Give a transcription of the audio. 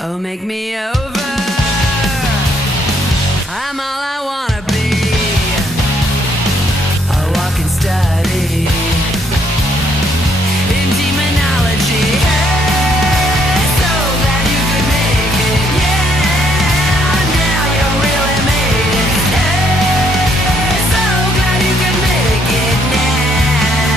Oh, make me over.